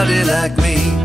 somebody like me.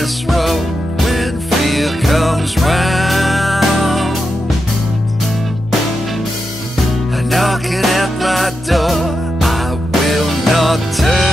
this road when fear comes round. A knocking at my door, I will not turn.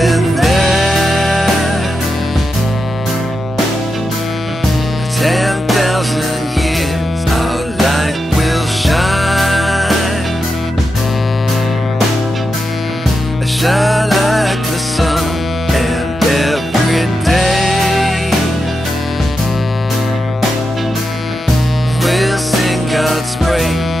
spring.